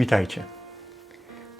Witajcie.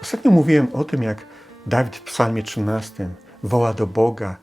Ostatnio mówiłem o tym, jak Dawid w Psalmie 13 woła do Boga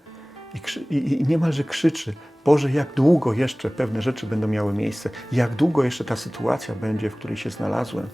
i, krzy- i, niemalże krzyczy: Boże, jak długo jeszcze pewne rzeczy będą miały miejsce? Jak długo jeszcze ta sytuacja będzie, w której się znalazłem?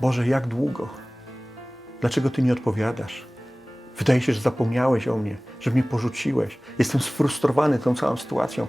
Boże, jak długo? Dlaczego Ty nie odpowiadasz? Wydaje się, że zapomniałeś o mnie, że mnie porzuciłeś. Jestem sfrustrowany tą całą sytuacją,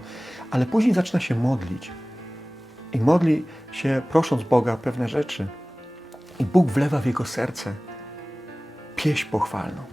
ale później zaczyna się modlić. I modli się, prosząc Boga o pewne rzeczy. I Bóg wlewa w jego serce pieśń pochwalną.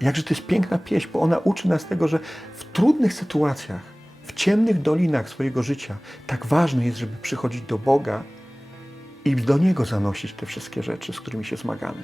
Jakże to jest piękna pieśń, bo ona uczy nas tego, że w trudnych sytuacjach, w ciemnych dolinach swojego życia, tak ważne jest, żeby przychodzić do Boga i do Niego zanosić te wszystkie rzeczy, z którymi się zmagamy.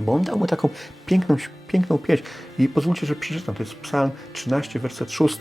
Bo On dał mu taką piękną, piękną pieśń. I pozwólcie, że przeczytam. To jest Psalm 13, werset 6.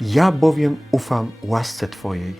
Ja bowiem ufam łasce Twojej.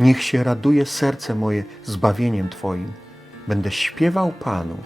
Niech się raduje serce moje zbawieniem Twoim. Będę śpiewał Panu,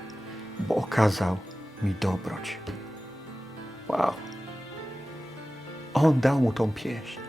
bo okazał mi dobroć. Wow. On dał mu tą pieśń.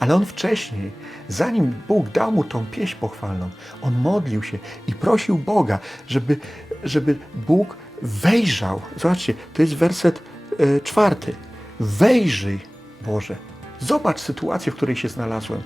Ale on wcześniej, zanim Bóg dał mu tą pieśń pochwalną, on modlił się i prosił Boga, żeby, żeby Bóg wejrzał. Zobaczcie, to jest werset e, czwarty. Wejrzyj, Boże. Zobacz sytuację, w której się znalazłem.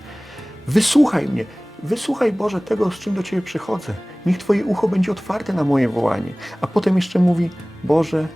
Wysłuchaj mnie. Wysłuchaj, Boże, tego, z czym do Ciebie przychodzę. Niech Twoje ucho będzie otwarte na moje wołanie. A potem jeszcze mówi, Boże,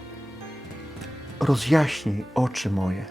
rozjaśnij oczy moje.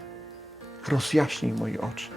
Rozjaśnij moje oczy.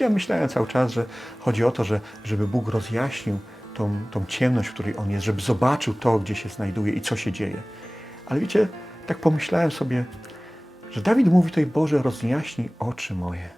Ja myślałem cały czas, że chodzi o to, że, żeby Bóg rozjaśnił tą, tą ciemność, w której On jest, żeby zobaczył to, gdzie się znajduje i co się dzieje. Ale wiecie, tak pomyślałem sobie, że Dawid mówi tutaj, Boże, rozjaśnij oczy moje.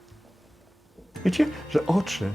Wiecie, że oczy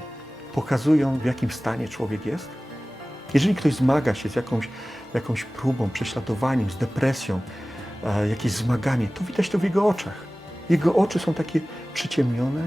pokazują, w jakim stanie człowiek jest? Jeżeli ktoś zmaga się z jakąś, jakąś próbą, prześladowaniem, z depresją, e, jakieś zmaganie, to widać to w jego oczach. Jego oczy są takie przyciemnione,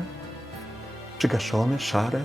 przygaszone, szare.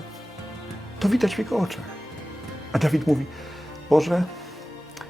To widać w jego oczach. A Dawid mówi, Boże,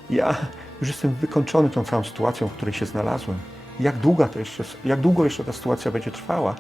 ja już jestem wykończony tą całą sytuacją, w której się znalazłem. Jak, długa to jeszcze, jak długo jeszcze ta sytuacja będzie trwała?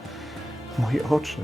Moje oczy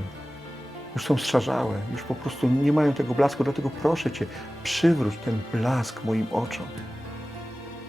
już są strzarzałe, już po prostu nie mają tego blasku, dlatego proszę Cię, przywróć ten blask moim oczom.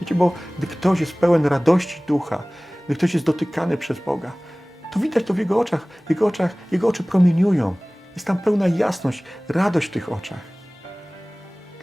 Wiecie, bo gdy ktoś jest pełen radości ducha, gdy ktoś jest dotykany przez Boga, to widać to w jego oczach. W jego oczach, jego oczy promieniują. Jest tam pełna jasność, radość w tych oczach.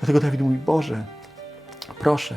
Dlatego Dawid mówi, Boże, proszę,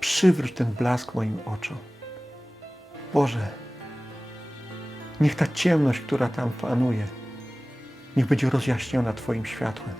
przywróć ten blask moim oczom. Boże, niech ta ciemność, która tam panuje, niech będzie rozjaśniona Twoim światłem.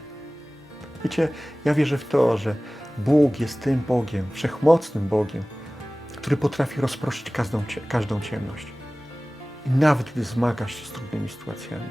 Wiecie, ja wierzę w to, że Bóg jest tym Bogiem, wszechmocnym Bogiem, który potrafi rozproszyć każdą, każdą ciemność. I nawet gdy zmagasz się z trudnymi sytuacjami,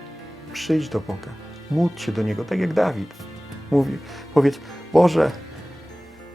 przyjdź do Boga, módl się do Niego, tak jak Dawid mówi. Powiedz, Boże,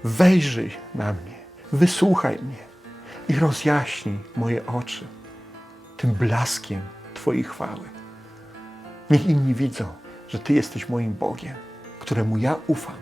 wejrzyj na mnie, wysłuchaj mnie i rozjaśnij moje oczy tym blaskiem Twojej chwały. Niech inni widzą, że Ty jesteś moim Bogiem, któremu ja ufam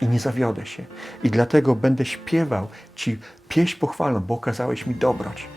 i nie zawiodę się. I dlatego będę śpiewał Ci pieśń pochwalną, bo okazałeś mi dobroć.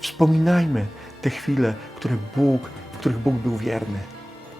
Wspominajmy te chwile, które Bóg, w których Bóg był wierny.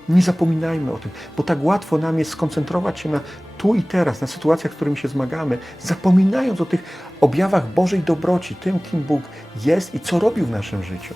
Nie zapominajmy o tym, bo tak łatwo nam jest skoncentrować się na tu i teraz, na sytuacjach, z którymi się zmagamy, zapominając o tych objawach Bożej dobroci, tym, kim Bóg jest i co robił w naszym życiu.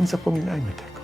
Nie zapominajmy tego.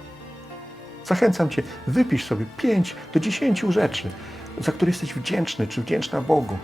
Zachęcam Cię, wypisz sobie 5 do 10 rzeczy, za które jesteś wdzięczny czy wdzięczna Bogu.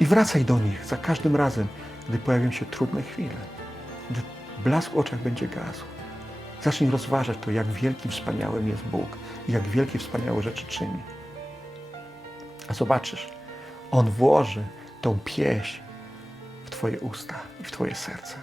I wracaj do nich za każdym razem, gdy pojawią się trudne chwile, gdy blask w oczach będzie gasł. Zacznij rozważać to, jak wielki, wspaniałym jest Bóg i jak wielkie, wspaniałe rzeczy czyni. A zobaczysz, On włoży tą pieśń w Twoje usta i w Twoje serce.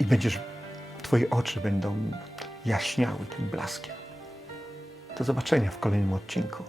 I będziesz, Twoje oczy będą jaśniały tym blaskiem. Do zobaczenia w kolejnym odcinku.